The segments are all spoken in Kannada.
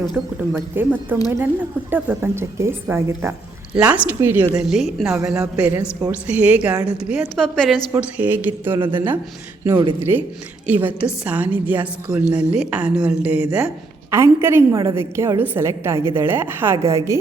ಯೂಟ್ಯೂಬ್ ಕುಟುಂಬಕ್ಕೆ ಮತ್ತೊಮ್ಮೆ ನನ್ನ ಪುಟ್ಟ ಪ್ರಪಂಚಕ್ಕೆ ಸ್ವಾಗತ. ಲಾಸ್ಟ್ ವಿಡಿಯೋದಲ್ಲಿ ನಾವೆಲ್ಲ ಪೇರೆಂಟ್ಸ್ ಸ್ಪೋರ್ಟ್ಸ್ ಹೇಗೆ ಆಡಿದ್ವಿ ಅಥವಾ ಪೇರೆಂಟ್ಸ್ ಸ್ಪೋರ್ಟ್ಸ್ ಹೇಗಿತ್ತು ಅನ್ನೋದನ್ನು ನೋಡಿದ್ರಿ. ಇವತ್ತು ಸಾನಿಧ್ಯ ಸ್ಕೂಲ್ನಲ್ಲಿ ಆ್ಯನ್ಯುವಲ್ ಡೇ ಇದೆ. ಆ್ಯಂಕರಿಂಗ್ ಮಾಡೋದಕ್ಕೆ ಅವಳು ಸೆಲೆಕ್ಟ್ ಆಗಿದ್ದಾಳೆ. ಹಾಗಾಗಿ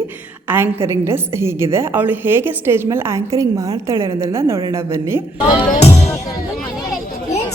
ಆ್ಯಂಕರಿಂಗ್ ಡ್ರೆಸ್ ಹೀಗಿದೆ. ಅವಳು ಹೇಗೆ ಸ್ಟೇಜ್ ಮೇಲೆ ಆ್ಯಂಕರಿಂಗ್ ಮಾಡ್ತಾಳೆ ಅನ್ನೋದನ್ನು ನೋಡೋಣ ಬನ್ನಿ.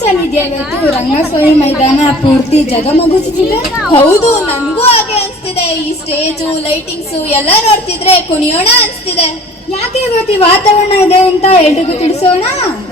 ಇವತ್ತು ರಂಗಸ್ವಾಮಿ ಮೈದಾನ ಪೂರ್ತಿ ಜಗಮಗುಚಿದೆ ಹೌದು ನನ್ಗೂ ಹಾಗೆ ಅನ್ಸ್ತಿದೆ. ಈ ಸ್ಟೇಜು ಲೈಟಿಂಗ್ಸ್ ಎಲ್ಲ ನೋಡ್ತಿದ್ರೆ ಕುಣಿಯೋಣ ಅನ್ಸ್ತಿದೆ. ಯಾಕೆ ಇವತ್ತು ವಾತಾವರಣ ಇದೆ ಅಂತ ಎಲ್ರಿಗೂ ತಿಳಿಸೋಣ?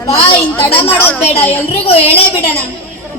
ಬಾ ಇನ್ ತಡ ಮಾಡೋದ್ ಬೇಡ. ಎಲ್ರಿಗೂ ಹೇಳೇ ಬಿಡೋಣ.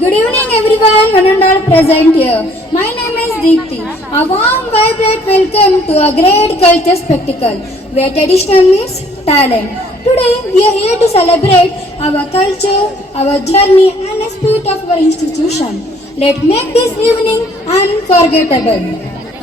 Good evening everyone one and all present here. My name is Deepti a warm vibrate welcome to a great culture spectacle where traditional means talent Today we are here to celebrate our culture, our journey and the spirit of our institution. Let's make this evening unforgettable.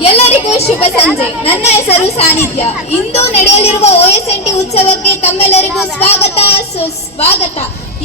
ಎಲ್ಲರಿಗೂ ಶುಭ ಸಂಜೆ ನನ್ನ ಹೆಸರು ಸಾನಿಧ್ಯ ಇಂದು ನಡೆಯಲಿರುವ ಎಸ್ ಎನ್ ಟಿ ಉತ್ಸವಕ್ಕೆ ತಮ್ಮೆಲ್ಲರಿಗೂ ಸ್ವಾಗತ ಸುಸ್ವಾಗತ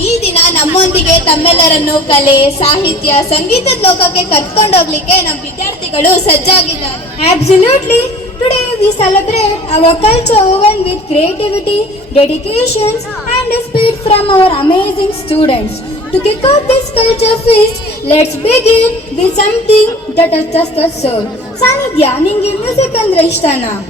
ಈ ದಿನ ನಮ್ಮೊಂದಿಗೆ ತಮ್ಮೆಲ್ಲರನ್ನು ಕಲೆ ಸಾಹಿತ್ಯ ಸಂಗೀತದ ಲೋಕಕ್ಕೆ ಕರ್ಕೊಂಡೋಗ್ಲಿಕ್ಕೆ ನಮ್ಮ ವಿದ್ಯಾರ್ಥಿಗಳು ಸಜ್ಜಾಗಿದ್ದಾರೆ Absolutely. Today we celebrate our culture woven with creativity, dedications, and speed from our amazing students. To kick off this culture feast, let's begin with something that has just a soul. ಸಾನಿಧ್ಯ ನಿಂಗೆ ಮ್ಯೂಸಿಕ್ ಅಂದ್ರೆ ಇಷ್ಟನಾ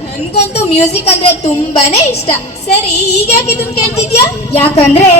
ನನ್ಗಂತೂ ಮ್ಯೂಸಿಕ್ ಅಂದ್ರೆ ತುಂಬಾನೇ ಇಷ್ಟ ಸರಿ ಈಗ ಯಾಕೆ ಇದನ್ನ ಕೇಳ್ತಿದ್ಯಾ ಯಾಕಂದ್ರೆ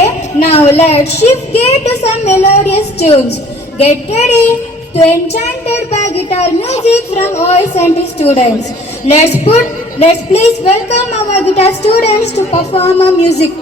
ನಾವು let shift gate to some melodious tunes get ready to enchanted by guitar music from OSNT students. Let's put, let's please welcome our guitar students to perform a music.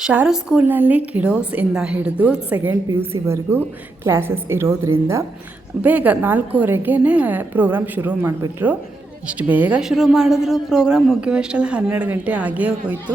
ಶಾರು ಸ್ಕೂಲ್ನಲ್ಲಿ ಕಿಡೋಸ್ ಇಂದ ಹಿಡಿದು ಸೆಕೆಂಡ್ ಪಿ ಯು ಸಿವರೆಗೂ ಕ್ಲಾಸಸ್ ಇರೋದ್ರಿಂದ ಬೇಗ ನಾಲ್ಕೂವರೆಗೇ ಪ್ರೋಗ್ರಾಮ್ ಶುರು ಮಾಡಿಬಿಟ್ರು ಇಷ್ಟು ಬೇಗ ಶುರು ಮಾಡಿದ್ರು ಪ್ರೋಗ್ರಾಮ್ ಮುಗಿಯುವಷ್ಟಲ್ಲಿ ಹನ್ನೆರಡು ಗಂಟೆ ಆಗೇ ಹೋಯ್ತು.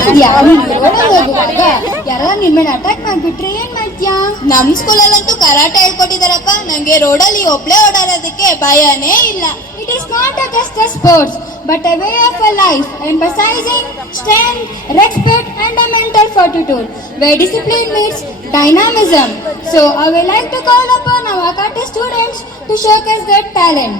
ಅಟ್ಯಾಕ್ ಮಾಡ್ಬಿಟ್ರಿ ಏನು ಮಾಡ್ತೀಯಾ? ನಮ್ ಸ್ಕೂಲ್ ಅಲ್ಲಂತೂ ಕರಾಟೆ ಹೇಳ್ಕೊಟ್ಟಿದಾರಪ್ಪ. ನನಗೆ ರೋಡಲ್ಲಿ ಅಲ್ಲಿ ಒಬ್ಳೆ ಓಡಾಡೋದಕ್ಕೆ ಭಯನೇ ಇಲ್ಲ. It is not just sports but a way of a life emphasizing stand respect and a mental fortitude way discipline means dynamism so I will like to call up our karate students to showcase that talent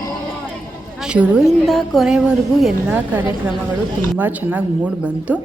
ಶುರುವಿಂದ ಕೊನೆವರೆಗೂ ಎಲ್ಲ ಕಾರ್ಯಕ್ರಮಗಳು ತುಂಬ ಚೆನ್ನಾಗಿ ಮೂಡ್ ಬಂತು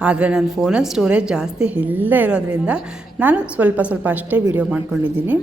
ಆದರೆ ನನ್ನ ಫೋನಲ್ಲಿ ಸ್ಟೋರೇಜ್ ಜಾಸ್ತಿ ಇಲ್ಲ ಇರೋದ್ರಿಂದ ನಾನು ಸ್ವಲ್ಪ ಸ್ವಲ್ಪ ಅಷ್ಟೇ ವಿಡಿಯೋ ಮಾಡ್ಕೊಂಡಿದ್ದೀನಿ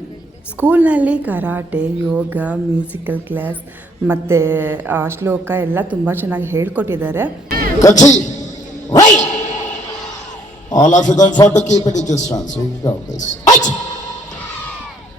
ಸ್ಕೂಲ್ನಲ್ಲಿ ಕರಾಟೆ ಯೋಗ ಮ್ಯೂಸಿಕಲ್ ಕ್ಲಾಸ್ ಮತ್ತು ಶ್ಲೋಕ ಎಲ್ಲ ತುಂಬ ಚೆನ್ನಾಗಿ ಹೇಳ್ಕೊಟ್ಟಿದ್ದಾರೆ. All of you going to keep it in distance. We go guys.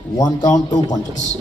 One count, two punches.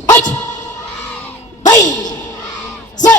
Hey. Two.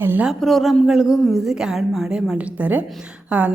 ಎಲ್ಲ ಪ್ರೋಗ್ರಾಮ್ಗಳಿಗೂ ಮ್ಯೂಸಿಕ್ ಆ್ಯಡ್ ಮಾಡೇ ಮಾಡಿರ್ತಾರೆ.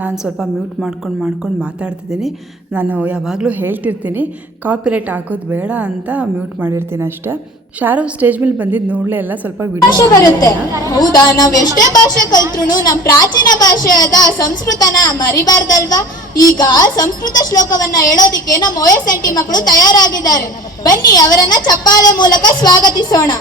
ನಾನು ಸ್ವಲ್ಪ ಮ್ಯೂಟ್ ಮಾಡ್ಕೊಂಡು ಮಾಡ್ಕೊಂಡು ಮಾತಾಡ್ತಿದ್ದೀನಿ. ನಾನು ಯಾವಾಗಲೂ ಹೇಳ್ತಿರ್ತೀನಿ, ಕಾಪಿರೈಟ್ ಹಾಕೋದು ಬೇಡ ಅಂತ ಮ್ಯೂಟ್ ಮಾಡಿರ್ತೀನಿ ಅಷ್ಟೇ. ಶಾರು ಸ್ಟೇಜ್ ಮೇಲೆ ಬಂದಿದ್ದು ನೋಡ್ಲೇ ಎಲ್ಲ ಸ್ವಲ್ಪ ಭಾಷೆ ವಿಡಿಯೋ ಬರುತ್ತೆ. ಹೌದಾ? ನಾವ್ ಎಷ್ಟೇ ಭಾಷೆ ಕಲ್ತ್ರು ನಮ್ ಪ್ರಾಚೀನ ಭಾಷೆಯಾದ ಸಂಸ್ಕೃತನ ಮರಿಬಾರ್ದಲ್ವಾ? ಈಗ ಸಂಸ್ಕೃತ ಶ್ಲೋಕವನ್ನ ಹೇಳೋದಿಕ್ಕೆ ನಮ್ಮ ಓ ಎಸ್ ಎನ್ ಟಿ ಮಕ್ಕಳು ತಯಾರಾಗಿದ್ದಾರೆ. ಬನ್ನಿ ಅವರನ್ನ ಚಪ್ಪಾಲೆ ಮೂಲಕ ಸ್ವಾಗತಿಸೋಣ.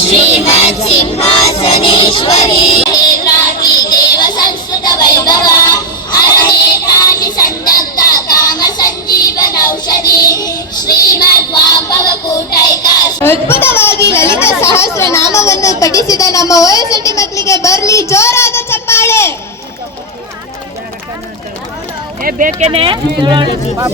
ಶ್ರೀಮತ್ ಸಿಂಹಾಸನೇಶ್ವರಿ. ಅದ್ಭುತವಾಗಿ ಲಲಿತ ಸಹಸ್ರ ನಾಮವನ್ನು ಪಠಿಸಿದ ನಮ್ಮ ಓಎಸ್ಎಲ್ಟಿ ಮಕ್ಕಳಿಗೆ ಬರ್ಲಿ ಜೋರಾದ ಚಪ್ಪಾಳೆ!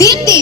ದಿಂಡಿ ದೀಪ್ತಿ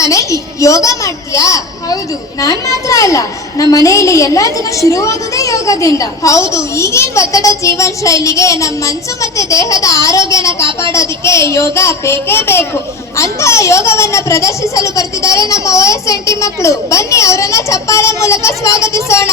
ಮನೇಲಿ ಯೋಗ ಮಾಡ್ತೀಯಾ? ಹೌದು ನಾನ್ ಮಾತ್ರ ಅಲ್ಲ ನಮ್ಮ ಮನೆಯಲ್ಲಿ ಎಲ್ಲಾ ದಿನ ಶುರುವಾಗುದೇ ಯೋಗದಿಂದ. ಹೌದು ಈಗಿನ ಒತ್ತಡ ಜೀವನ ಶೈಲಿಗೆ ನಮ್ಮ ಮನಸ್ಸು ಮತ್ತೆ ದೇಹದ ಆರೋಗ್ಯನ ಕಾಪಾಡೋದಿಕ್ಕೆ ಯೋಗ ಬೇಕೇ ಬೇಕು. ಅಂತಹ ಯೋಗವನ್ನ ಪ್ರದರ್ಶಿಸಲು ಬರ್ತಿದ್ದಾರೆ ನಮ್ಮ ಓ ಎಸ್ ಎನ್ ಟಿ ಮಕ್ಕಳು ಬನ್ನಿ ಅವರನ್ನ ಚಪ್ಪಾಳೆ ಮೂಲಕ ಸ್ವಾಗತಿಸೋಣ.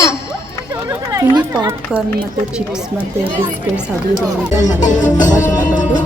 ಇಲ್ಲಿ ಪಾಪ್ಕಾರ್ನ್ ಮತ್ತೆ ಚಿಪ್ಸ್ ಮತ್ತೆ ಬಿಸ್ಕೆಟ್ಸ್ ಅದು ಇದು ಅಂತ ಮನೆಗೆ ತುಂಬ ಜನ ಬಂದು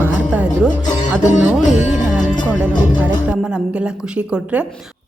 ಮಾರ್ತಾಯಿದ್ರು ಅದನ್ನು ನೋಡಿ ಅಂದ್ಕೊಂಡೆ ನೋಡಿ ಕಾರ್ಯಕ್ರಮ ನಮಗೆಲ್ಲ ಖುಷಿ ಕೊಟ್ಟರೆ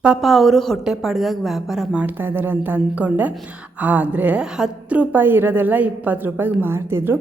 ಪಾಪ ಅವರು ಹೊಟ್ಟೆ ಪಾಡ್ಗಾಗಿ ವ್ಯಾಪಾರ ಮಾಡ್ತಾ ಇದ್ದಾರೆ ಅಂತ ಅಂದ್ಕೊಂಡೆ ಆದರೆ ಹತ್ತು ರೂಪಾಯಿ ಇರೋದೆಲ್ಲ ಇಪ್ಪತ್ತು ರೂಪಾಯಿಗೆ ಮಾರ್ತಿದ್ರು.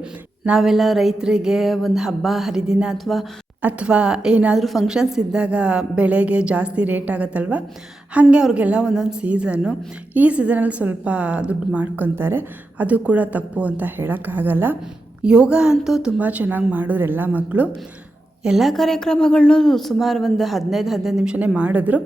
ನಾವೆಲ್ಲ ರೈತರಿಗೆ ಒಂದು ಹಬ್ಬ, ಹರಿದಿನ ಅಥವಾ ಅಥವಾ ಏನಾದರೂ ಫಂಕ್ಷನ್ಸ್ ಇದ್ದಾಗ ಬೆಳೆಗೆ ಜಾಸ್ತಿ ರೇಟ್ ಆಗುತ್ತಲ್ವ? ಹಾಗೆ ಅವ್ರಿಗೆಲ್ಲ ಒಂದೊಂದು ಸೀಸನ್ನು ಈ ಸೀಸನಲ್ಲಿ ಸ್ವಲ್ಪ ದುಡ್ಡು ಮಾಡ್ಕೊತಾರೆ. ಅದು ಕೂಡ ತಪ್ಪು ಅಂತ ಹೇಳೋಕ್ಕಾಗಲ್ಲ. ಯೋಗ ಅಂತೂ ತುಂಬ ಚೆನ್ನಾಗಿ ಮಾಡೋರೆಲ್ಲ ಮಕ್ಕಳು ಎಲ್ಲ ಕಾರ್ಯಕ್ರಮಗಳನ್ನೂ ಸುಮಾರು ಒಂದು ಹದಿನೈದು ಹದಿನೈದು ನಿಮಿಷನೇ ಮಾಡಿದ್ರು.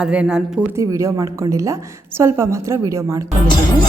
ಆದರೆ ನಾನು ಪೂರ್ತಿ ವಿಡಿಯೋ ಮಾಡ್ಕೊಂಡಿಲ್ಲ. ಸ್ವಲ್ಪ ಮಾತ್ರ ವಿಡಿಯೋ ಮಾಡ್ಕೊಂಡಿದ್ದೀನಿ.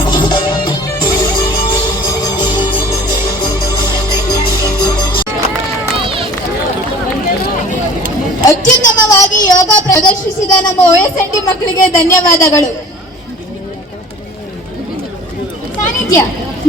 ಅತ್ಯುತ್ತಮವಾಗಿ ಯೋಗ ಪ್ರದರ್ಶಿಸಿದ ನಮ್ಮ ಟಿ ಮಕ್ಕಳಿಗೆ ಧನ್ಯವಾದಗಳು. ಸಾನ್ನಿಧ್ಯ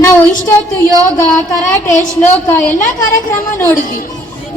ನಾವು ಇಷ್ಟೊತ್ತು ಯೋಗ, ಕರಾಟೆ, ಶ್ಲೋಕ, ಎಲ್ಲ ಕಾರ್ಯಕ್ರಮ ನೋಡಿದ್ವಿ.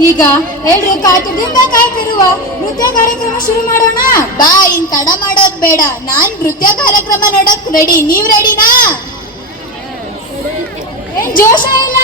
ಈಗ ಎಲ್ರು ಕಾತುದಿಂದ ಕಾಯ್ತಿರುವ ನೃತ್ಯ ಕಾರ್ಯಕ್ರಮ ಶುರು ಮಾಡೋಣ ಬಾ ಇನ್ ತಡ ಮಾಡೋದ್ ಬೇಡ ನಾನ್ ನೃತ್ಯ ಕಾರ್ಯಕ್ರಮ ನೋಡಕ್ ರೆಡಿ ನೀವ್ ರೆಡಿನಾ ಏನ್ ಜೋಶ ಇಲ್ಲ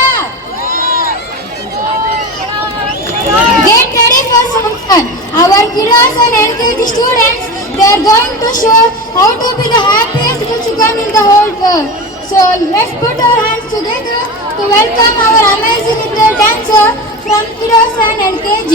Get ready for some fun. Our kiddos and LKG students, they are going to show how to be the happiest chicken in the whole world. So let's put our hands together to welcome our amazing little dancer from kiddos and LKG.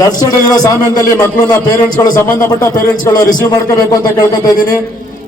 Left side ಅಲ್ಲಿರೋ ಸಾಮಾನ್ಯದಲ್ಲಿ ಮಕ್ಕಳನ್ನ ಪೇರೆಂಟ್ಸ್ಗಳು ಸಂಬಂಧಪಟ್ಟ ಪೇರೆಂಟ್ಸ್ಗಳು ರಿಸೀವ್ ಮಾಡ್ಕೋಬೇಕು ಅಂತ ಕೇಳ್ಕೊತಾ ಇದ್ದೀನಿ.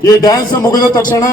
ಈ ಡ್ಯಾನ್ಸ್ ಮುಗಿದ ತಕ್ಷಣ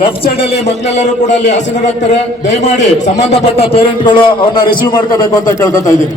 ಲೆಫ್ಟ್ ಸೈಡ್ ಅಲ್ಲಿ ಮಕ್ಕಳೆಲ್ಲರೂ ಕೂಡ ಅಲ್ಲಿ ಆಸೀನರಾಗ್ತಾರೆ. ದಯಮಾಡಿ ಸಂಬಂಧಪಟ್ಟ ಪೇರೆಂಟ್ಗಳು ಅವ್ರನ್ನ ರಿಸೀವ್ ಮಾಡ್ಕೋಬೇಕು ಅಂತ ಕೇಳ್ಕೊತಾ ಇದ್ದೀನಿ.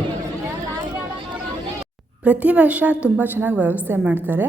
ಪ್ರತಿ ವರ್ಷ ತುಂಬ ಚೆನ್ನಾಗಿ ವ್ಯವಸ್ಥೆ ಮಾಡ್ತಾರೆ.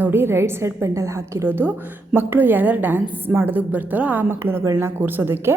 ನೋಡಿ, ರೈಟ್ ಸೈಡ್ ಪೆಂಡಲ್ ಹಾಕಿರೋದು. ಮಕ್ಕಳು ಯಾರ್ಯಾರು ಡ್ಯಾನ್ಸ್ ಮಾಡೋದಕ್ಕೆ ಬರ್ತಾರೋ ಆ ಮಕ್ಕಳುಗಳನ್ನ ಕೂರಿಸೋದಕ್ಕೆ.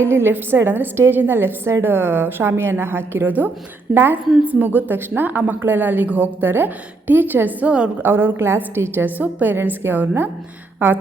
ಇಲ್ಲಿ ಲೆಫ್ಟ್ ಸೈಡ್ ಅಂದರೆ ಸ್ಟೇಜಿಂದ ಲೆಫ್ಟ್ ಸೈಡ್ ಶಾಮಿಯನ್ನು ಹಾಕಿರೋದು. ಡ್ಯಾನ್ಸ್ ಮುಗಿದ ತಕ್ಷಣ ಆ ಮಕ್ಕಳೆಲ್ಲ ಅಲ್ಲಿಗೆ ಹೋಗ್ತಾರೆ. ಟೀಚರ್ಸು, ಅವ್ರ, ಅವ್ರವ್ರ ಕ್ಲಾಸ್ ಟೀಚರ್ಸು ಪೇರೆಂಟ್ಸ್ಗೆ ಅವ್ರನ್ನ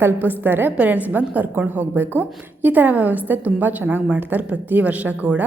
ತಲುಪಿಸ್ತಾರೆ. ಪೇರೆಂಟ್ಸ್ ಬಂದು ಕರ್ಕೊಂಡು ಹೋಗಬೇಕು. ಈ ಥರ ವ್ಯವಸ್ಥೆ ತುಂಬ ಚೆನ್ನಾಗಿ ಮಾಡ್ತಾರೆ ಪ್ರತಿ ವರ್ಷ ಕೂಡ.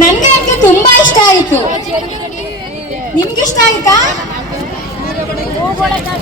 ನನ್ಗೆ ಅಂತೂ ತುಂಬಾ ಇಷ್ಟ ಆಯ್ತು? ನಿಮ್ಗೆ ಇಷ್ಟ ಆಯ್ತಾ?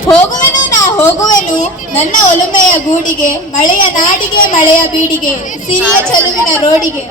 ಹೋಗುವೆನು ನಾ ಹೋಗುವೆನು. ನನ್ನ ಒಲುಮೆಯ ಗೂಡಿಗೆ ಮಳೆಯ ನಾಡಿಗೆ ಮಳೆಯ ಬೀಡಿಗೆ ಸಿರಿಯ ಚಲುವಿನ ರೋಡಿಗೆ.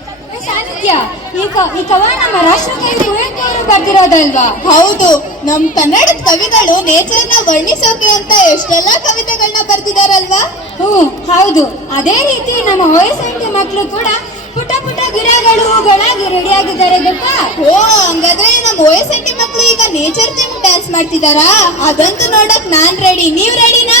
ಸಾಹಿತ್ಯ ಈ ಕವ ನಮ್ಮ ರಾಷ್ಟ್ರಕವಿ ಕುವೆಂಪು ಬರ್ದಿರೋದಲ್ವಾ? ಹೌದು ನಮ್ ಕನ್ನಡದ ಕವಿಗಳು ನೇಚರ್ನ ವರ್ಣಿಸೋಕೆ ಅಂತ ಎಷ್ಟೆಲ್ಲ ಕವಿತೆಗಳನ್ನ ಬರ್ದಿದಾರಲ್ವಾ? ಹ್ಮ್ ಹೌದು. ಅದೇ ರೀತಿ ನಮ್ಮ ವಯಸ್ಸಿನ ಮಕ್ಕಳು ಕೂಡ ಪುಟ ಗಿಡಗಳು ಹೂಗಳಾಗಿ ರೆಡಿಯಾಗಿದ್ದಾರೆ ಗೊತ್ತಾ ಓ, ಹಂಗಾದ್ರೆ ನಮ್ಮ ಟಿ ಮಕ್ಕಳು ಈಗ ನೇಚರ್ ಥೀಮ್ ಡ್ಯಾನ್ಸ್ ಮಾಡ್ತಿದಾರಾ? ಅದಂತೂ ನೋಡಕ್ ನಾನ್ ರೆಡಿ ನೀವ್ ರೆಡಿನಾ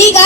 ಈಗ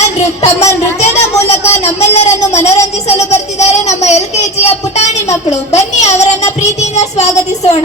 ತಮ್ಮ ನೃತ್ಯದ ಮೂಲಕ ನಮ್ಮೆಲ್ಲರನ್ನು ಮನೋರಂಜಿಸಲು ಬರ್ತಿದ್ದಾರೆ ನಮ್ಮ ಎಲ್ ಕೆ ಜಿಯ ಪುಟಾಣಿ ಮಕ್ಕಳು. ಬನ್ನಿ, ಅವರನ್ನ ಪ್ರೀತಿಯಿಂದ ಸ್ವಾಗತಿಸೋಣ.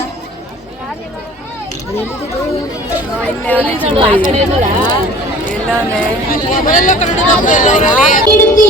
ನಾನು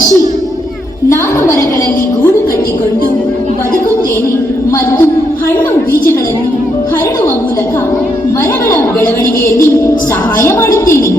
ಪಕ್ಷಿ ನಾನು ಮರಗಳಲ್ಲಿ ಗೂಡು ಕಟ್ಟಿಕೊಂಡು ಬದುಕುತ್ತೇನೆ ಮತ್ತು ಹಣ್ಣು ಬೀಜಗಳನ್ನು ಹರಡುವ ಮೂಲಕ ಮರಗಳ ಬೆಳವಣಿಗೆಯಲ್ಲಿ ಸಹಾಯ ಮಾಡುತ್ತೇನೆ.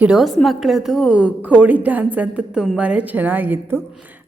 ಕಿಡೋಸ್ ಮಕ್ಕಳದು ಕೋಡಿ ಡ್ಯಾನ್ಸ್ ಅಂತ ತುಂಬಾ ಚೆನ್ನಾಗಿತ್ತು.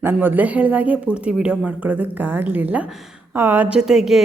ನಾನು ಮೊದಲೇ ಹೇಳಿದಾಗೆ ಪೂರ್ತಿ ವಿಡಿಯೋ ಮಾಡ್ಕೊಳ್ಳೋದಕ್ಕಾಗಲಿಲ್ಲ. ಜೊತೆಗೆ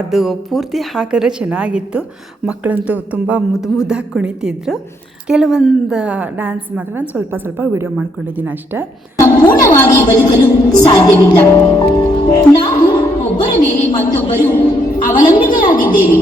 ಅದು ಪೂರ್ತಿ ಹಾಕಿದ್ರೆ ಚೆನ್ನಾಗಿತ್ತು. ಮಕ್ಕಳಂತೂ ತುಂಬ ಮುದ್ದು ಮುದ್ದಾಗಿ ಕುಣಿತಿದ್ರು. ಕೆಲವೊಂದು ಡ್ಯಾನ್ಸ್ ಮಾತ್ರ ನಾನು ಸ್ವಲ್ಪ ಸ್ವಲ್ಪ ವಿಡಿಯೋ ಮಾಡ್ಕೊಂಡಿದ್ದೀನಿ ಅಷ್ಟೇ. ಸಂಪೂರ್ಣವಾಗಿ ಬದುಕಲು ಸಾಧ್ಯವಿಲ್ಲ. ನಾವು ಒಬ್ಬರ ಮೇಲೆ ಮತ್ತೊಬ್ಬರು ಅವಲಂಬಿತರಾಗಿದ್ದೇವೆ.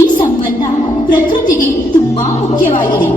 ಈ ಸಂಬಂಧ ಪ್ರಕೃತಿಗೆ ತುಂಬಾ ಮುಖ್ಯವಾಗಿದೆ.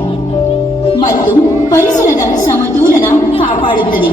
ಮತ್ತು ಪರಿಸರದ ಸಮತೋಲನ ಕಾಪಾಡುತ್ತದೆ.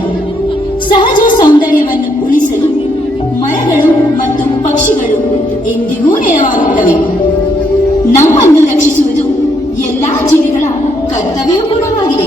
ಸಹಜ ಸೌಂದರ್ಯವನ್ನು ಉಳಿಸಲು ಮರಗಳು ಮತ್ತು ಪಕ್ಷಿಗಳು ಎಂದಿಗೂ ನೆರವಾಗುತ್ತವೆ. ನಮ್ಮನ್ನು ಕರ್ತವ್ಯವೂ ಆಗಿದೆ.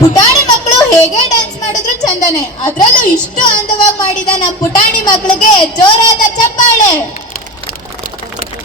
ಪುಟಾಣಿ ಮಕ್ಕಳು ಹೇಗೆ ಡ್ಯಾನ್ಸ್ ಮಾಡಿದ್ರು ಚಂದನೆ. ಅದರಲ್ಲೂ ಇಷ್ಟು ಅಂದವಾಗಿ ಮಾಡಿದ ನಮ್ಮ ಪುಟಾಣಿ ಮಕ್ಕಳಿಗೆ ಜೋರಾದ ಚಪ್ಪಾಳೆ.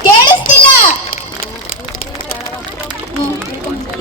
ಕೇಳಿಸ್ತಿಲ್ಲ?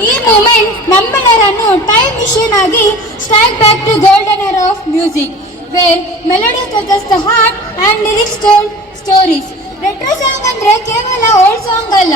ಈ ಮೂಮೆಂಟ್ ನಮ್ಮೆಲ್ಲರನ್ನು ಟೈಮ್ ಮಿಷನ್ ಆಗಿ strike back to golden era of music, where melody touches the heart and lyrics tell stories. Retro song ಅಂದ್ರೆ ಕೇವಲ ಓಲ್ಡ್ ಸಾಂಗ್ ಅಲ್ಲ,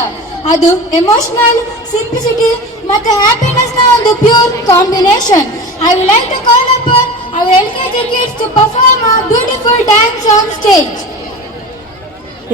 ಅದು ಎಮೋಷನಲ್ ಸಿಂಪ್ಲಿಸಿಟಿ ಮತ್ತು ಹ್ಯಾಪಿನೆಸ್ನ ಒಂದು pure combination. I would like to call up our L K G kids to perform a beautiful dance on stage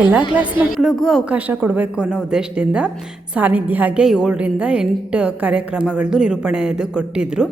ಎಲ್ಲ ಕ್ಲಾಸ್ ಮಕ್ಕಳಿಗೂ ಅವಕಾಶ ಕೊಡಬೇಕು ಅನ್ನೋ ಉದ್ದೇಶದಿಂದ ಸಾನ್ನಿಧ್ಯ ಹಾಗೆ ಏಳರಿಂದ ಎಂಟು ಕಾರ್ಯಕ್ರಮಗಳದ್ದು ನಿರೂಪಣೆ ಇದು ಕೊಟ್ಟಿದ್ದರು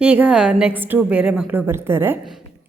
ಈಗ ನೆಕ್ಸ್ಟು ಬೇರೆ ಮಕ್ಕಳು ಬರ್ತಾರೆ.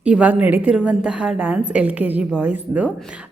ಇವಾಗ ನಡೀತಿರುವಂತಹ ಡ್ಯಾನ್ಸ್ ಎಲ್ ಕೆ ಜಿ ಬಾಯ್ಸ್ದು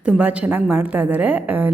ತುಂಬ ಚೆನ್ನಾಗಿ ಮಾಡ್ತಾ ಇದ್ದಾರೆ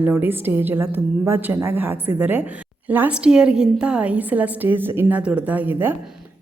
ನೋಡಿ ಸ್ಟೇಜ್ ಎಲ್ಲ ತುಂಬ ಚೆನ್ನಾಗಿ ಹಾಕ್ಸಿದ್ದಾರೆ ಲಾಸ್ಟ್ ಇಯರ್ಗಿಂತ ಈ ಸಲ ಸ್ಟೇಜ್ ಇನ್ನೂ ದೊಡ್ಡದಾಗಿದೆ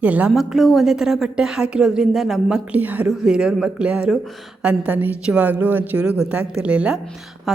ಎಲ್ಲ ಮಕ್ಕಳು ಒಂದೇ ಥರ ಬಟ್ಟೆ ಹಾಕಿರೋದ್ರಿಂದ ನಮ್ಮ ಮಕ್ಕಳು ಯಾರು, ಬೇರೆಯವ್ರ ಮಕ್ಕಳು ಯಾರು ಅಂತ ನಿಜವಾಗ್ಲೂ ಒಂಚೂರು ಗೊತ್ತಾಗ್ತಿರ್ಲಿಲ್ಲ.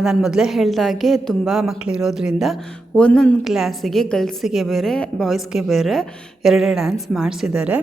ನಾನು ಮೊದಲೇ ಹೇಳ್ದಾಗೆ ತುಂಬ ಮಕ್ಕಳಿರೋದ್ರಿಂದ ಒಂದೊಂದು ಕ್ಲಾಸಿಗೆ ಗರ್ಲ್ಸಿಗೆ ಬೇರೆ ಬಾಯ್ಸ್ಗೆ ಬೇರೆ ಎರಡೇ ಡ್ಯಾನ್ಸ್ ಮಾಡಿಸಿದ್ದಾರೆ.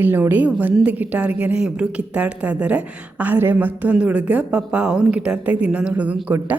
ಇಲ್ಲಿ ನೋಡಿ ಒಂದು ಗಿಟಾರ್ಗೆ ಇಬ್ಬರು ಕಿತ್ತಾಡ್ತಾ ಇದ್ದಾರೆ. ಆದರೆ ಮತ್ತೊಂದು ಹುಡುಗ ಪಾಪ ಅವ್ನ ಗಿಟಾರ್ ತೆಗೆದು ಇನ್ನೊಂದು ಹುಡುಗನ ಕೊಟ್ಟ.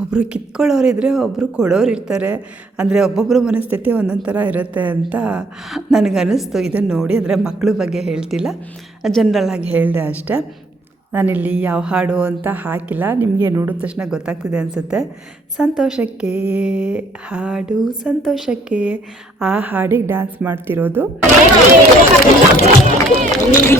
ಒಬ್ಬರು ಕಿತ್ಕೊಳ್ಳೋರಿದ್ರೆ ಒಬ್ಬರು ಕೊಡೋರು ಇರ್ತಾರೆ. ಅಂದರೆ ಒಬ್ಬೊಬ್ಬರು ಮನಸ್ಥಿತಿ ಒಂದೊಂದು ಥರ ಇರುತ್ತೆ ಅಂತ ನನಗೆ ಅನ್ನಿಸ್ತು ಇದನ್ನು ನೋಡಿ ಅಂದರೆ ಮಕ್ಕಳ ಬಗ್ಗೆ ಹೇಳ್ತಿಲ್ಲ. ಆಗಿ ಹೇಳಿದೆ ಅಷ್ಟೇ. ನಾನಿಲ್ಲಿ ಯಾವ ಹಾಡು ಅಂತ ಹಾಕಿಲ್ಲ ನಿಮಗೆ ನೋಡಿದ ತಕ್ಷಣ ಗೊತ್ತಾಗ್ತಿದೆ ಅನಿಸುತ್ತೆ. ಸಂತೋಷಕ್ಕೆ ಹಾಡು ಸಂತೋಷಕ್ಕೆ ಆ ಹಾಡಿಗೆ ಡ್ಯಾನ್ಸ್ ಮಾಡ್ತಿರೋದು.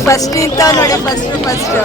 ಫಸ್ಟ್ ಇಂತ ನೋಡಿ ಫಸ್ಟ್ ಫಸ್ಟ್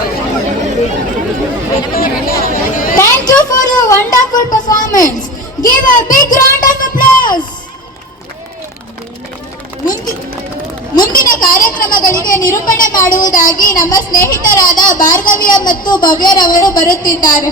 ಮಾಡುವುದಾಗಿ ನಮ್ಮ ಸ್ನೇಹಿತರಾದ ಭಾರ್ಗವಿಯ ಮತ್ತು ಭವ್ಯರವರು ಬರುತ್ತಿದ್ದಾರೆ.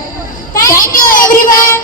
ಥ್ಯಾಂಕ್ ಯು ಎವ್ರಿವನ್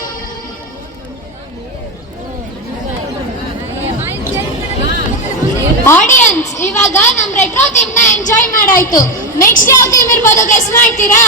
ಆಡಿಯನ್ಸ್ ಇವಾಗ ನಮ್ ರೆಟ್ರೋ ಟೀಮ್ನ ಎಂಜಾಯ್ ಮಾಡಾಯ್ತು. ನೆಕ್ಸ್ಟ್ ಯಾವ ಥೀಮ್ ಇರ್ಬೋದು ಗೆಸ್ ಮಾಡ್ತೀರಾ?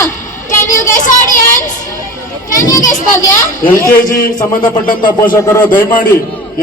Can you guess audience can you guess Bhavya? L K G ಸಂಬಂಧಪಟ್ಟಂತ ಪೋಷಕರು, ದಯಮಾಡಿ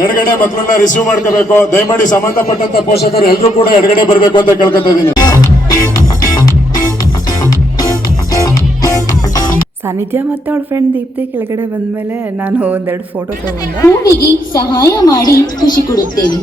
ಎಡಗಡೆ ಮಕ್ಕಳನ್ನ ರಿಸೀವ್ ಮಾಡ್ಕೋಬೇಕು. ದಯಮಾಡಿ ಸಂಬಂಧಪಟ್ಟಂತ ಪೋಷಕರು ಎಲ್ಲರೂ ಕೂಡ ಎಡಗಡೆ ಬರಬೇಕು ಅಂತ ಕೇಳ್ಕೊತಾ ಇದ್ದೀನಿ. ಸಾನ್ನಿಧ್ಯ ಮತ್ತು ಅವಳ ಫ್ರೆಂಡ್ ದೀಪ್ತಿ ಕೆಳಗಡೆ ಬಂದಮೇಲೆ ನಾನು ಒಂದೆರಡು ಫೋಟೋ ತಗೊಂಡೆ. ಹೂವಿಗೆ ಸಹಾಯ ಮಾಡಿ ಖುಷಿ ಕೊಡುತ್ತೇನೆ.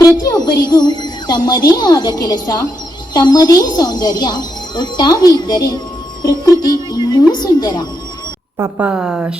ಪ್ರತಿಯೊಬ್ಬರಿಗೂ ತಮ್ಮದೇ ಆದ ಕೆಲಸ ತಮ್ಮದೇ ಸೌಂದರ್ಯ ಒಟ್ಟಾಗಿ ಇದ್ದರೆ ಪ್ರಕೃತಿ ಇನ್ನೂ ಸುಂದರ. ಪಾಪ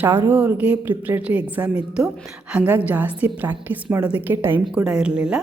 ಶಾರು ಅವ್ರಿಗೆ ಪ್ರಿಪ್ರೇಟ್ರಿ ಎಕ್ಸಾಮ್ ಇತ್ತು. ಹಾಗಾಗಿ ಜಾಸ್ತಿ ಪ್ರಾಕ್ಟೀಸ್ ಮಾಡೋದಕ್ಕೆ ಟೈಮ್ ಕೂಡ ಇರಲಿಲ್ಲ.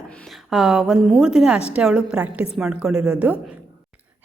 ಒಂದು ಮೂರು ದಿನ ಅಷ್ಟೇ ಅವಳು ಪ್ರಾಕ್ಟೀಸ್ ಮಾಡ್ಕೊಂಡಿರೋದು.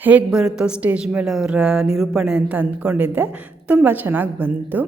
ಹೇಗೆ ಬರುತ್ತೋ ಸ್ಟೇಜ್ ಮೇಲೆ ಅವರ ನಿರೂಪಣೆ ಅಂತ ಅಂದ್ಕೊಂಡಿದ್ದೆ. ತುಂಬ ಚೆನ್ನಾಗಿ ಬಂತು.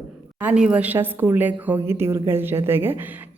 ನಾನು ಈ ವರ್ಷ ಸ್ಕೂಲಿಗೆ ಹೋಗಿ ಇವ್ರುಗಳ ಜೊತೆಗೆ.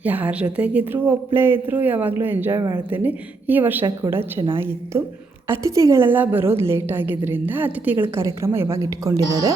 ಯಾರ ಜೊತೆಗಿದ್ರು ಒಬ್ಬಳೇ ಇದ್ದರೂ ಯಾವಾಗಲೂ ಎಂಜಾಯ್ ಮಾಡ್ತೀನಿ. ಈ ವರ್ಷ ಕೂಡ ಚೆನ್ನಾಗಿತ್ತು. ಅತಿಥಿಗಳೆಲ್ಲ ಬರೋದು ಲೇಟ್ ಆಗಿದ್ದರಿಂದ ಅತಿಥಿಗಳ ಕಾರ್ಯಕ್ರಮ ಇವಾಗ ಇಟ್ಕೊಂಡಿದ್ದಾರೆ.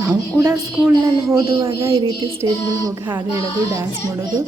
ನಾವು ಕೂಡ ಸ್ಕೂಲ್ನಲ್ಲಿ ಓದುವಾಗ ಈ ರೀತಿ ಸ್ಟೇಜ್ ಮೇಲೆ ಹೋಗಿ ಹಾಡು ಹೇಳೋದು, ಡ್ಯಾನ್ಸ್ ಮಾಡೋದು,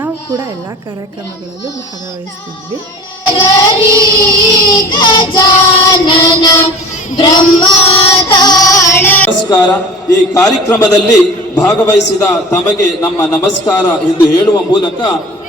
ನಾವು ಕೂಡ ಎಲ್ಲ ಕಾರ್ಯಕ್ರಮಗಳಲ್ಲೂ ಭಾಗವಹಿಸ್ತಿದ್ವಿ. ನಮಸ್ಕಾರ. ಈ ಕಾರ್ಯಕ್ರಮದಲ್ಲಿ ಭಾಗವಹಿಸಿದ ತಮಗೆ ನಮ್ಮ ನಮಸ್ಕಾರ ಎಂದು ಹೇಳುವ ಮೂಲಕ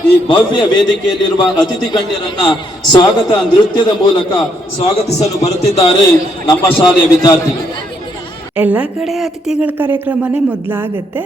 ಈ ಭವ್ಯ ವೇದಿಕೆಯಲ್ಲಿರುವ ಅತಿಥಿ ಗಣ್ಯರನ್ನ ಸ್ವಾಗತ ನೃತ್ಯದ ಮೂಲಕ ಸ್ವಾಗತಿಸಲು ಬರುತ್ತಿದ್ದಾರೆ ನಮ್ಮ ಶಾಲೆಯ ವಿದ್ಯಾರ್ಥಿಗಳು. ಎಲ್ಲ ಕಡೆ ಅತಿಥಿಗಳ ಕಾರ್ಯಕ್ರಮನೇ ಮೊದಲಾಗತ್ತೆ,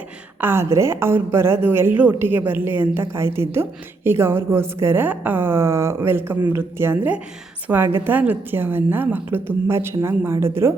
ಆದರೆ ಅವ್ರು ಬರೋದು ಎಲ್ಲರೂ ಒಟ್ಟಿಗೆ ಬರಲಿ ಅಂತ ಕಾಯ್ತಿದ್ದು. ಈಗ ಅವ್ರಿಗೋಸ್ಕರ ವೆಲ್ಕಮ್ ನೃತ್ಯ ಅಂದರೆ ಸ್ವಾಗತ ನೃತ್ಯವನ್ನು ಮಕ್ಕಳು ತುಂಬ ಚೆನ್ನಾಗಿ ಮಾಡಿದ್ರು.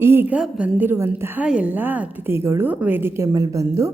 ಈಗ ಬಂದಿರುವಂತಹ ಎಲ್ಲ ಅತಿಥಿಗಳು ವೇದಿಕೆ ಮೇಲೆ ಬಂದು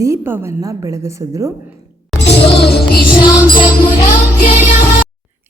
ದೀಪವನ್ನು ಬೆಳಗಿಸಿದ್ರು.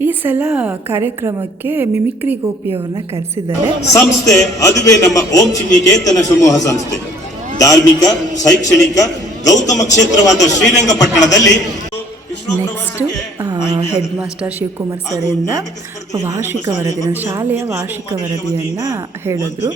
ಈ ಸಲ ಕಾರ್ಯಕ್ರಮಕ್ಕೆ ಮಿಮಿಕ್ರಿ ಗೋಪಿ ಅವ್ರನ್ನ ಕರೆಸಿದ್ದಾರೆ. ಸಂಸ್ಥೆ ಅದುವೇ ನಮ್ಮ ಓಂ ನಿಕೇತನ ಸಮೂಹ ಸಂಸ್ಥೆ. ಧಾರ್ಮಿಕ ಶೈಕ್ಷಣಿಕ ಗೌತಮ ಕ್ಷೇತ್ರವಾದ ಶ್ರೀರಂಗಪಟ್ಟಣದಲ್ಲಿ ನೆಕ್ಸ್ಟ್ ಹೆಡ್ ಮಾಸ್ಟರ್ ಶಿವಕುಮಾರ್ ಸರಿಂದ ವಾರ್ಷಿಕ ವರದಿ ನನ್ನ ಶಾಲೆಯ ವಾರ್ಷಿಕ ವರದಿಯನ್ನ ಹೇಳಿದ್ರು.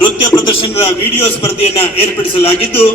ನೃತ್ಯ ಪ್ರದರ್ಶನದ ವಿಡಿಯೋ ಸ್ಪರ್ಧೆಯನ್ನ ಏರ್ಪಡಿಸಲಾಗಿದ್ದು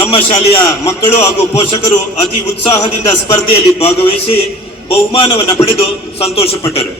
ನಮ್ಮ ಶಾಲೆಯ ಮಕ್ಕಳು ಹಾಗೂ ಪೋಷಕರು ಅತಿ ಉತ್ಸಾಹದಿಂದ ಸ್ಪರ್ಧೆಯಲ್ಲಿ ಭಾಗವಹಿಸಿ ಬಹುಮಾನವನ್ನ ಪಡೆದು ಸಂತೋಷಪಟ್ಟರು.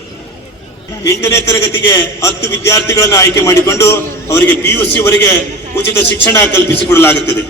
ಎಂಟನೇ ತರಗತಿಗೆ ಹತ್ತು ವಿದ್ಯಾರ್ಥಿಗಳನ್ನು ಆಯ್ಕೆ ಮಾಡಿಕೊಂಡು ಅವರಿಗೆ ಪಿಯುಸಿ ವರೆಗೆ ಉಚಿತ ಶಿಕ್ಷಣ ಕಲ್ಪಿಸಿಕೊಡಲಾಗುತ್ತದೆ.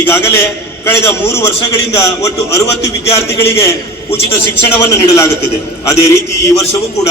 ಈಗಾಗಲೇ ಕಳೆದ ಮೂರು ವರ್ಷಗಳಿಂದ ಒಟ್ಟು ಅರವತ್ತು ವಿದ್ಯಾರ್ಥಿಗಳಿಗೆ ಉಚಿತ ಶಿಕ್ಷಣವನ್ನು ನೀಡಲಾಗುತ್ತದೆ. ಅದೇ ರೀತಿ ಈ ವರ್ಷವೂ ಕೂಡ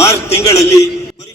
ಮಾರ್ಚ್ ತಿಂಗಳಲ್ಲಿ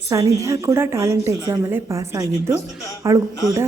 ಸಾನಿಧ್ಯ ಕೂಡ ಟ್ಯಾಲೆಂಟ್ ಎಕ್ಸಾಮಲ್ಲೇ ಪಾಸ್ ಆಗಿದ್ದು, ಅವಳಿಗೂ ಕೂಡ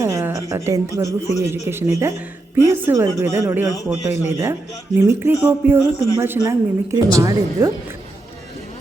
ಟೆಂತ್ವರೆಗೂ ಫ್ರೀ ಎಜುಕೇಷನ್ ಇದೆ. ಪಿ ಯು ಸಿವರೆಗೂ ಇದೆ ನೋಡಿ ಒಂದು ಫೋಟೋ ಇಲ್ಲಿದೆ ಮಿಮಿಕ್ರಿ ಗೋಪಿಯವರು ತುಂಬ ಚೆನ್ನಾಗಿ ಮಿಮಿಕ್ರಿ ಮಾಡಿದ್ರು.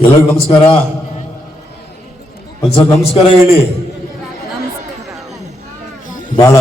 ಎಲ್ಲರಿಗೂ ನಮಸ್ಕಾರ. ಒಂದ್ಸಲ ನಮಸ್ಕಾರ ಹೇಳಿ. ಬಹಳ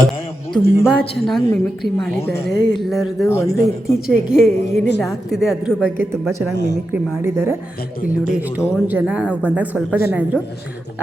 ತುಂಬ ಚೆನ್ನಾಗಿ ಮಿಮಿಕ್ರಿ ಮಾಡಿದ್ದಾರೆ. ಎಲ್ಲರದು ಒಂದು ಇತ್ತೀಚೆಗೆ ಏನೇನು ಆಗ್ತಿದೆ ಅದ್ರ ಬಗ್ಗೆ ತುಂಬ ಚೆನ್ನಾಗಿ ಮಿಮಿಕ್ರಿ ಮಾಡಿದ್ದಾರೆ. ಇಲ್ಲಿ ನೋಡಿ ಎಷ್ಟೊಂದು ಜನ ನಾವು ಬಂದಾಗ ಸ್ವಲ್ಪ ಜನ ಇದ್ದರು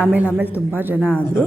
ಆಮೇಲೆ ಆಮೇಲೆ ತುಂಬ ಜನ ಆದರು.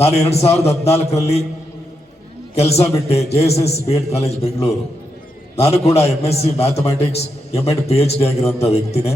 ನಾನು ಎರಡ್ ಸಾವಿರದ ಹದಿನಾಲ್ಕರಲ್ಲಿ ಕೆಲಸ ಬಿಟ್ಟೆ J S S B Ed college Bengaluru ನಾನು ಕೂಡ M S C mathematics M Ed P H D ಆಗಿರುವಂಥ ವ್ಯಕ್ತಿನೇ.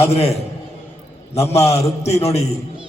ಆದರೆ ನಮ್ಮ ವೃತ್ತಿ ನೋಡಿ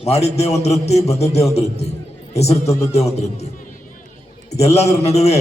ಮಾಡಿದ್ದೇ ಒಂದು ವೃತ್ತಿ, ಬಂದದ್ದೇ ಒಂದು ವೃತ್ತಿ, ಹೆಸರು ತಂದದ್ದೇ ಒಂದು ವೃತ್ತಿ. ಇದೆಲ್ಲದರ ನಡುವೆ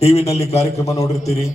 ಟಿ ವಿನಲ್ಲಿ ಕಾರ್ಯಕ್ರಮ ನೋಡಿರ್ತೀರಿ,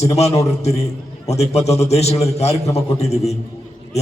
ಸಿನಿಮಾ ನೋಡಿರ್ತೀರಿ, ಒಂದು ಇಪ್ಪತ್ತೊಂದು ದೇಶಗಳಲ್ಲಿ ಕಾರ್ಯಕ್ರಮ ಕೊಟ್ಟಿದ್ದೀವಿ.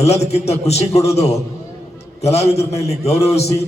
ಎಲ್ಲದಕ್ಕಿಂತ ಖುಷಿ ಕೊಡೋದು ಕಲಾವಿದರನ್ನ ಇಲ್ಲಿ ಗೌರವಿಸಿ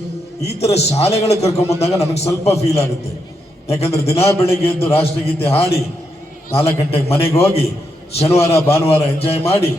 ಈ ತರ ಶಾಲೆಗಳು ಕರ್ಕೊಂಡ್ಬಂದಾಗ ನನಗೆ ಸ್ವಲ್ಪ ಫೀಲ್ ಆಗುತ್ತೆ ಯಾಕಂದ್ರೆ ದಿನಾ ಬೆಳಿಗ್ಗೆ ಎದ್ದು ರಾಷ್ಟ್ರಗೀತೆ ಹಾಡಿ ನಾಲ್ಕು ಗಂಟೆಗೆ ಮನೆಗೆ ಹೋಗಿ ಶನಿವಾರ ಭಾನುವಾರ ಎಂಜಾಯ್ ಮಾಡಿ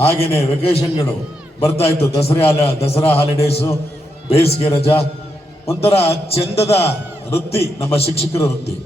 ಹಾಗೇನೆ ವೆಕೇಶನ್ಗಳು ಬರ್ತಾ ಇತ್ತು ದಸರಾ ದಸರಾ ಹಾಲಿಡೇಸು ಬೇಸಿಗೆ ರಜಾ ಒಂಥರ ಚಂದದ ವೃತ್ತಿ ನಮ್ಮ ಶಿಕ್ಷಕರ ವೃತ್ತಿ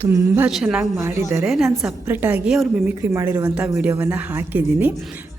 ತುಂಬ ಚೆನ್ನಾಗಿ ಮಾಡಿದ್ದಾರೆ. ನಾನು ಸಪ್ರೇಟಾಗಿ ಅವ್ರು ಮಿಮಿಕ್ರಿ ಮಾಡಿರುವಂಥ ವಿಡಿಯೋವನ್ನು ಹಾಕಿದ್ದೀನಿ.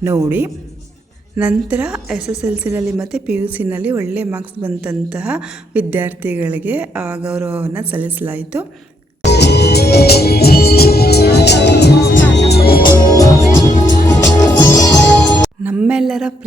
ನೋಡಿ. ನಂತರ ಎಸ್ ಎಸ್ ಎಲ್ ಸಿನಲ್ಲಿ ಮತ್ತು ಪಿ ಯು ಸಿನಲ್ಲಿ ಒಳ್ಳೆ ಮಾರ್ಕ್ಸ್ ಬಂದಂತಹ ವಿದ್ಯಾರ್ಥಿಗಳಿಗೆ ಗೌರವವನ್ನು ಸಲ್ಲಿಸಲಾಯಿತು.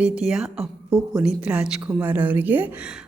ಪ್ರೀತಿಯ ಅಪ್ಪು ಪುನೀತ್ ರಾಜ್ಕುಮಾರ್ ಅವರಿಗೆ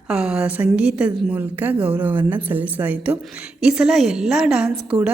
ಆ, ಸಂಗೀತದ ಮೂಲಕ ಗೌರವವನ್ನು ಸಲ್ಲಿಸಾಯಿತು ಈ ಸಲ ಎಲ್ಲ ಡ್ಯಾನ್ಸ್ ಕೂಡ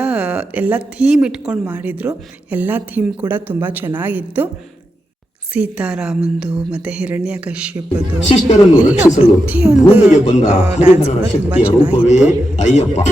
ಎಲ್ಲ ಥೀಮ್ ಇಟ್ಕೊಂಡು ಮಾಡಿದರು. ಎಲ್ಲ ಥೀಮ್ ಕೂಡ ತುಂಬ ಚೆನ್ನಾಗಿತ್ತು. ಸೀತಾರಾಮಂದು ಮತ್ತೆ ಹಿರಣ್ಯ ಕಶ್ಯಪದು ಶಿಷ್ಟರನ್ನು ರಕ್ಷಿಸಲು ಪ್ರತಿಯೊಂದು ಭೂಮಿಗೆ ಬಂದ ಡ್ಯಾನ್ಸ್ ಕೂಡ ತುಂಬ ರೂಪವೇ ಚೆನ್ನಾಗಿತ್ತು.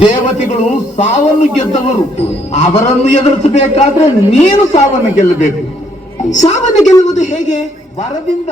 ದೇವತೆಗಳು ಸಾವನ್ನು ಗೆದ್ದವರು ಅವರನ್ನು ಎದುರಿಸಬೇಕಾದ್ರೆ ನೀನು ಸಾವನ್ನು ಗೆಲ್ಲಬೇಕು. ಸಾವನ್ನು ಗೆಲ್ಲುವುದು ಹೇಗೆ? ವರದಿಂದ.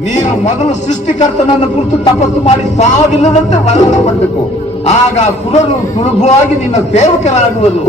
ನೀನು ಮೊದಲು ಸೃಷ್ಟಿಕರ್ತನನ್ನು ಕುರಿತು ತಪಸ್ಸು ಮಾಡಿ ಸಾವಿಲ್ಲದಂತೆ ವರವನ್ನು ಪಡ್ಬೇಕು. ಆಗ ಸುರರು ಸುಲಭವಾಗಿ ನಿನ್ನ ಸೇವಕರಾಗುವುದು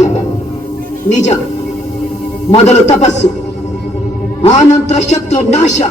ನಿಜ. ಮೊದಲು ತಪಸ್ಸು ಆ ನಂತರ ಶತ್ರು ನಾಶ.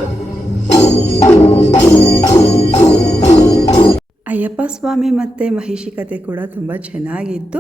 ಅಯ್ಯಪ್ಪ ಸ್ವಾಮಿ ಮತ್ತು ಮಹಿಷಿ ಕತೆ ಕೂಡ ತುಂಬ ಚೆನ್ನಾಗಿತ್ತು.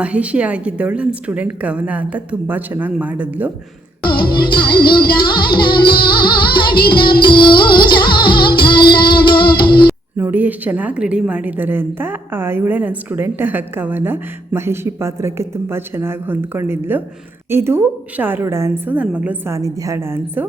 ಮಹಿಷಿ ಆಗಿದ್ದವಳು ನನ್ನ ಸ್ಟೂಡೆಂಟ್ ಕವನ ಅಂತ ತುಂಬ ಚೆನ್ನಾಗಿ ಮಾಡಿದ್ಲು. ನೋಡಿ ಎಷ್ಟು ಚೆನ್ನಾಗಿ ರೆಡಿ ಮಾಡಿದ್ದಾರೆ ಅಂತ ಇವಳೇ ನನ್ನ ಸ್ಟೂಡೆಂಟ್ ಕವನ ಮಹಿಷಿ ಪಾತ್ರಕ್ಕೆ ತುಂಬ ಚೆನ್ನಾಗಿ ಹೊಂದ್ಕೊಂಡಿದ್ಲು. ಇದು ಶಾರು ಡ್ಯಾನ್ಸು ನನ್ನ ಮಗಳು ಸಾನಿಧ್ಯ ಡ್ಯಾನ್ಸು.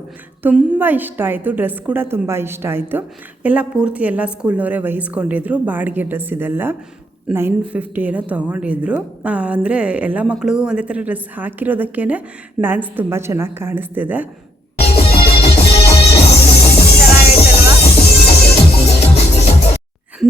ತುಂಬ ಇಷ್ಟ ಆಯಿತು, ಡ್ರೆಸ್ ಕೂಡ ತುಂಬ ಇಷ್ಟ ಆಯಿತು. ಎಲ್ಲ ಪೂರ್ತಿ ಎಲ್ಲ ಸ್ಕೂಲ್ನವರೇ ವಹಿಸ್ಕೊಂಡಿದ್ರು, ಬಾಡಿಗೆ ಡ್ರೆಸ್ ಇದೆಲ್ಲ. ನೈನ್ ಫಿಫ್ಟಿ ಏನೋ ತೊಗೊಂಡಿದ್ರು. ಅಂದರೆ ಎಲ್ಲ ಮಕ್ಕಳಿಗೂ ಒಂದೇ ಥರ ಡ್ರೆಸ್ ಹಾಕಿರೋದಕ್ಕೇ ಡ್ಯಾನ್ಸ್ ತುಂಬ ಚೆನ್ನಾಗಿ ಕಾಣಿಸ್ತಿದೆ.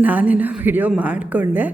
ನಾನೇನೋ ವಿಡಿಯೋ ಮಾಡಿಕೊಂಡೆ,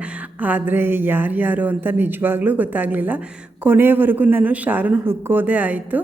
ಆದರೆ ಯಾರ್ಯಾರು ಅಂತ ನಿಜವಾಗ್ಲೂ ಗೊತ್ತಾಗಲಿಲ್ಲ. ಕೊನೆಯವರೆಗೂ ನಾನು ಶಾರುನ ಹುಡ್ಕೋದೇ ಆಯಿತು.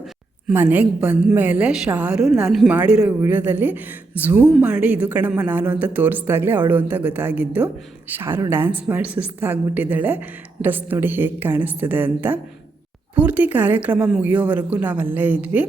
ಮನೆಗೆ ಬಂದ ಮೇಲೆ ಶಾರು ನಾನು ಮಾಡಿರೋ ವಿಡಿಯೋದಲ್ಲಿ ಝೂಮ್ ಮಾಡಿ, ಇದು ಕಣಮ್ಮ ನಾನು ಅಂತ ತೋರಿಸ್ದಾಗಲೇ ಅವಳು ಅಂತ ಗೊತ್ತಾಗಿದ್ದು. ಶಾರು ಡ್ಯಾನ್ಸ್ ಮಾಡಿ ಸುಸ್ತಾಗ್ಬಿಟ್ಟಿದ್ದಾಳೆ. ಡ್ರೆಸ್ ನೋಡಿ ಹೇಗೆ ಕಾಣಿಸ್ತದೆ ಅಂತ. ಪೂರ್ತಿ ಕಾರ್ಯಕ್ರಮ ಮುಗಿಯೋವರೆಗೂ ನಾವಲ್ಲೇ ಇದ್ವಿ.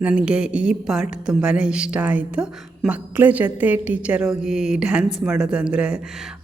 ನನಗೆ ಈ ಪಾರ್ಟ್ ತುಂಬಾ ಇಷ್ಟ ಆಯಿತು. ಮಕ್ಕಳ ಜೊತೆ ಟೀಚರ್ ಹೋಗಿ ಡ್ಯಾನ್ಸ್ ಮಾಡೋದಂದರೆ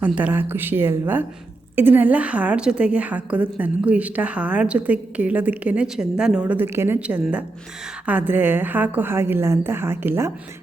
ಒಂಥರ ಖುಷಿ ಅಲ್ವಾ? ಇದನ್ನೆಲ್ಲ ಹಾಡು ಜೊತೆಗೆ ಹಾಕೋದಕ್ಕೆ ನನಗೂ ಇಷ್ಟ. ಹಾಡು ಜೊತೆಗೆ ಕೇಳೋದಕ್ಕೇ ಚೆಂದ ನೋಡೋದಕ್ಕೇ ಚೆಂದ. ಆದರೆ ಹಾಕೋ ಹಾಗಿಲ್ಲ ಅಂತ ಹಾಕಿಲ್ಲ.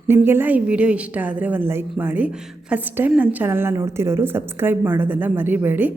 ನಿಮಗೆಲ್ಲ ಈ ವಿಡಿಯೋ ಇಷ್ಟ ಆದರೆ ಒಂದು ಲೈಕ್ ಮಾಡಿ. ಫಸ್ಟ್ ಟೈಮ್ ನನ್ನ ಚಾನಲ್ನ ನೋಡ್ತಿರೋರು ಸಬ್ಸ್ಕ್ರೈಬ್ ಮಾಡೋದನ್ನು ಮರಿಬೇಡಿ.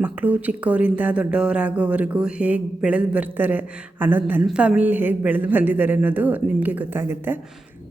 ಮಕ್ಕಳು ಚಿಕ್ಕವರಿಂದ ದೊಡ್ಡವರಾಗೋವರೆಗೂ ಹೇಗೆ ಬೆಳೆದು ಬರ್ತಾರೆ ಅನ್ನೋದು ನನ್ನ ಫ್ಯಾಮಿಲಿ ಹೇಗೆ ಬೆಳೆದು ಬಂದಿದ್ದಾರೆ ಅನ್ನೋದು ನಿಮಗೆ ಗೊತ್ತಾಗುತ್ತೆ.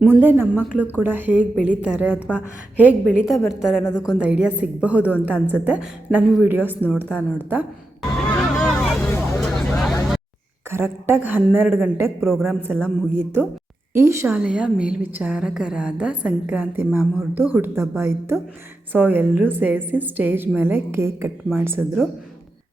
ಮುಂದೆ ನಮ್ಮ ಮಕ್ಕಳು ಕೂಡ ಹೇಗೆ ಬೆಳೀತಾರೆ ಅಥವಾ ಹೇಗೆ ಬೆಳೀತಾ ಬರ್ತಾರೆ ಅನ್ನೋದಕ್ಕೊಂದು ಐಡಿಯಾ ಸಿಗಬಹುದು ಅಂತ ಅನಿಸುತ್ತೆ. ನನ್ನ ವಿಡಿಯೋಸ್ ನೋಡ್ತಾ ನೋಡ್ತಾ. ಕರೆಕ್ಟಾಗಿ ಹನ್ನೆರಡು ಗಂಟೆಗೆ ಪ್ರೋಗ್ರಾಮ್ಸ್ ಎಲ್ಲ ಮುಗೀತು. ಈ ಶಾಲೆಯ ಮೇಲ್ವಿಚಾರಕರಾದ ಸಂಕ್ರಾಂತಿ ಮ್ಯಾಮ್ ಅವ್ರದ್ದು ಹುಟ್ಟುಹಬ್ಬ ಇತ್ತು. ಸೊ ಎಲ್ಲರೂ ಸೇರಿಸಿ ಸ್ಟೇಜ್ ಮೇಲೆ ಕೇಕ್ ಕಟ್ ಮಾಡಿಸಿದ್ರು.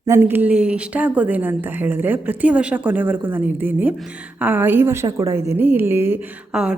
ನನಗಿಲ್ಲಿ ಇಷ್ಟ ಆಗೋದೇನಂತ ಹೇಳಿದ್ರೆ, ಪ್ರತಿ ವರ್ಷ ಕೊನೆವರೆಗೂ ನಾನು ಇದ್ದೀನಿ. ಈ ವರ್ಷ ಕೂಡ ಇದ್ದೀನಿ. ಇಲ್ಲಿ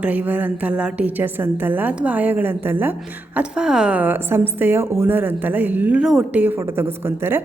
ಡ್ರೈವರ್ ಅಂತಲ್ಲ ಟೀಚರ್ಸ್ ಅಂತಲ್ಲ, ಅಥವಾ ಆಯಾಗಳಂತಲ್ಲ, ಅಥವಾ ಸಂಸ್ಥೆಯ ಓನರ್ ಅಂತಲ್ಲ, ಎಲ್ಲರೂ ಒಟ್ಟಿಗೆ ಫೋಟೋ ತೆಗೆಸ್ಕೊತಾರೆ.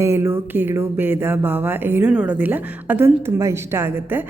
ಮೇಲು, ಕೀಳು, ಭೇದ, ಭಾವ ಏನೂ ನೋಡೋದಿಲ್ಲ. ಅದೊಂದು ತುಂಬ ಇಷ್ಟ ಆಗುತ್ತೆ.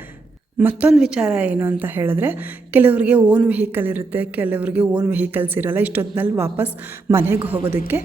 ಮತ್ತೊಂದು ವಿಚಾರ ಏನು ಅಂತ ಹೇಳಿದ್ರೆ, ಕೆಲವರಿಗೆ ಓನ್ ವೆಹಿಕಲ್ ಇರುತ್ತೆ, ಕೆಲವರಿಗೆ ಓನ್ ವೆಹಿಕಲ್ಸ್ ಇರೋಲ್ಲ ಇಷ್ಟೊತ್ತಿನಲ್ಲಿ ವಾಪಸ್ ಮನೆಗೆ ಹೋಗೋದಕ್ಕೆ.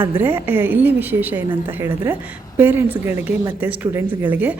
ಆದರೆ ಇಲ್ಲಿ ವಿಶೇಷ ಏನಂತ ಹೇಳಿದ್ರೆ, ಪೇರೆಂಟ್ಸ್ಗಳಿಗೆ ಮತ್ತು ಸ್ಟೂಡೆಂಟ್ಸ್ಗಳಿಗೆ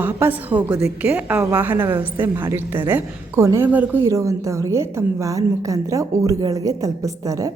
ವಾಪಸ್ ಹೋಗೋದಕ್ಕೆ ವಾಹನ ವ್ಯವಸ್ಥೆ ಮಾಡಿರ್ತಾರೆ. ಕೊನೆಯವರೆಗೂ ಇರೋವಂಥವ್ರಿಗೆ ತಮ್ಮ ವ್ಯಾನ್ ಮುಖಾಂತರ ಊರುಗಳಿಗೆ ತಲುಪಿಸ್ತಾರೆ.